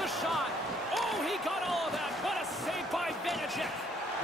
a shot. Oh, he got all of that. What a save by Benedict.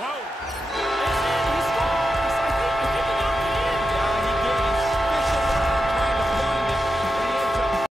Whoa.